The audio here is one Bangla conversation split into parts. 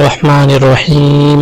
রহমান রহিম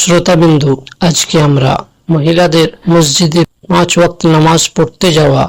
শ্রোতাবিন্দু, আজকে আমরা মহিলাদের মসজিদে পাঁচ ওয়াক্ত নামাজ পড়তে যাওয়া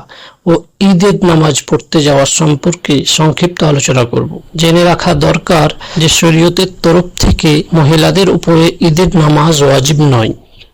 ও ঈদের নামাজ পড়তে যাওয়া সম্পর্কে সংক্ষিপ্ত আলোচনা করব। জেনে রাখা দরকার যে শরীয়তের তরফ থেকে মহিলাদের উপরে ঈদের নামাজ ওয়াজিব নয়।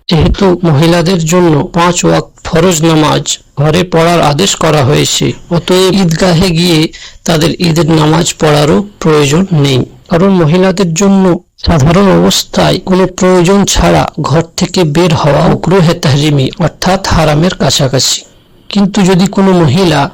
যেহেতু মহিলাদের জন্য পাঁচ ওয়াক্ত ফরজ নামাজ ঘরে পড়ার আদেশ করা হয়েছে, অতএব ঈদগাহে গিয়ে তাদের ঈদের নামাজ পড়ারও প্রয়োজন নেই। কারণ মহিলাদের জন্য সাধারণ অবস্থায় কোনো প্রয়োজন ছাড়া ঘর থেকে বের হওয়া গ্রহে তাহরিমি, অর্থাৎ হারামের কাছাকাছি। কিন্তু যদি কোনো মহিলা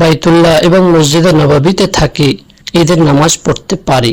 বাইতুল্লাহ এবং মসজিদে নবাবিতে থাকে ঈদের নামাজ পড়তে পারে।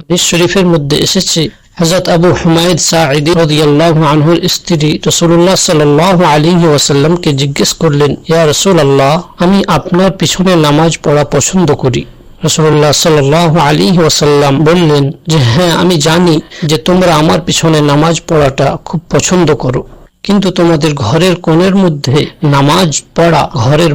হাদিস শরীফের মধ্যে এসেছে, হযরত আবু হুমায়দ সাঈদী রাদিয়াল্লাহু আনহুর স্ত্রী রাসূলুল্লাহ সাল্লাল্লাহু আলাইহি ওয়াসাল্লামকে জিজ্ঞেস করলেন, ইয়া রাসূলুল্লাহ, আমি আপনার পিছনে নামাজ পড়া পছন্দ করি। রাসূলুল্লাহ সাল্লাল্লাহু আলাইহি ওয়াসাল্লাম বললেন যে হ্যাঁ আমি জানি যে তোমরা আমার পিছনে নামাজ পড়াটা খুব পছন্দ করো। কিন্তু তোমাদের ঘরের কোণের মধ্যে নামাজ পড়া, ঘরের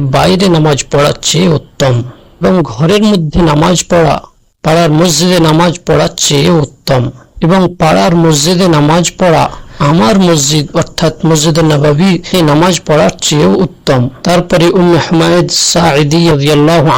বাইরে নামাজ পড়ার চেয়ে উত্তম এবং ঘরের মধ্যে নামাজ পড়া, পাড়ার মসজিদে নামাজ পড়ার চেয়ে উত্তম এবং পাড়ার মসজিদে নামাজ পড়া আমার মসজিদ, অর্থাৎ মসজিদে নবাবি নামাজ পড়ার চেয়েও উত্তম। তারপরে উম্মে হুমায়দ সাঈদি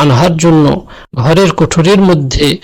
আনহার জন্য ঘরের কুঠুরির মধ্যে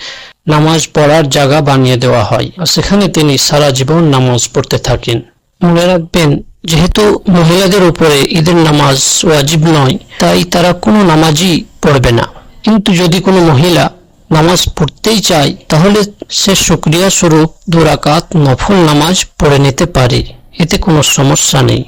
নামাজ পড়ার জায়গা বানিয়ে দেওয়া হয় সেখানে তিনি সারা জীবন নামাজ পড়তে থাকেন। মনে রাখবেন, যেহেতু মহিলাদের উপরে ঈদের নামাজ ওয়াজিব নয়, তাই তারা কোনো নামাজই পড়বে না। কিন্তু যদি কোনো মহিলা নামাজ পড়তেই চায়, তাহলে সে শুক্রিয়া স্বরূপ দুরাকাত নফল নামাজ পড়ে নিতে পারে। এতে কোনো সমস্যা নেই।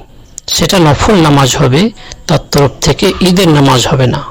সেটা নফল নামাজ হবে, তার তরফ থেকে ঈদের নামাজ হবে না।